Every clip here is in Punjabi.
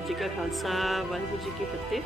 ਵਾਹਿਗੁਰੂ ਜੀ ਕਾ ਖਾਲਸਾ, ਵਾਹਿਗੁਰੂ ਜੀ ਕੀ ਫਤਿਹ।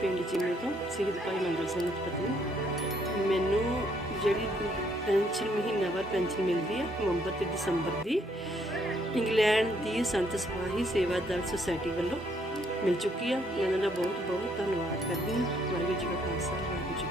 ਪਿੰਡ ਚੀਮੇ ਤੋਂ ਸ਼ਹੀਦ ਭਾਈ ਮੰਗਲ ਸਿੰਘ ਦੀ ਪਤਨੀ। ਮੈਨੂੰ ਜਿਹੜੀ ਪੈਨਸ਼ਨ ਮਹੀਨਾਵਾਰ ਪੈਨਸ਼ਨ ਮਿਲਦੀ ਹੈ, ਨਵੰਬਰ ਤੇ ਦਸੰਬਰ ਦੀ, ਇੰਗਲੈਂਡ ਦੀ ਸੰਤ ਸਿਪਾਹੀ ਸੇਵਾ ਦਲ ਸੁਸਾਇਟੀ ਵੱਲੋਂ ਮਿਲ ਚੁੱਕੀ ਆ। ਮੈਂ ਉਹਨਾਂ ਦਾ ਬਹੁਤ ਬਹੁਤ ਧੰਨਵਾਦ ਕਰਦੀ ਹਾਂ। ਵਾਹਿਗੁਰੂ ਜੀ ਕਾ ਖਾਲਸਾ, ਵਾਹਿਗੁਰੂ ਜੀ